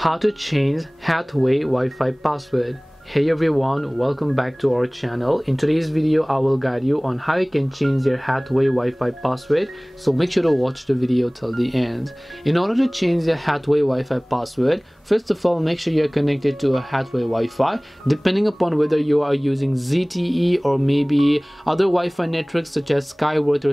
how to change Hathway Wi-Fi password. Hey everyone, welcome back to our channel. In today's video, I will guide you on how you can change your Hathway Wi-Fi password. So make sure to watch the video till the end. In order to change your Hathway Wi-Fi password, first of all, make sure you're connected to a Hathway Wi-Fi. Depending upon whether you are using ZTE or maybe other Wi-Fi networks such as Skyworth or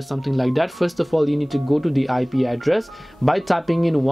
something like that, first of all, you need to go to the IP address by typing in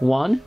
192.168.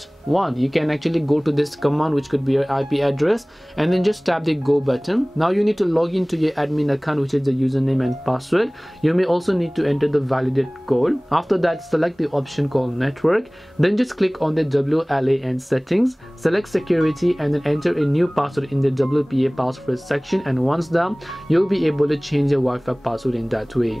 1.1 you can actually go to this command which could be your ip address and then just tap the go button. Now you need to log into your admin account which is the username and password. You may also need to enter the validate code. After that select the option called network. Then just click on the wlan settings select security and then enter a new password in the wpa password section. And once done you'll be able to change your wi-fi password in that way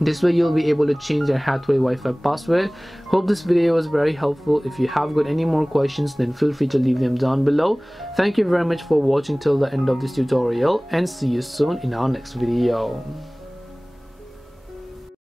this way you'll be able to change your Hathway Wi-Fi password. Hope this video was very helpful. If you have got any more questions then feel free to leave them down below. Thank you very much for watching till the end of this tutorial and see you soon in our next video.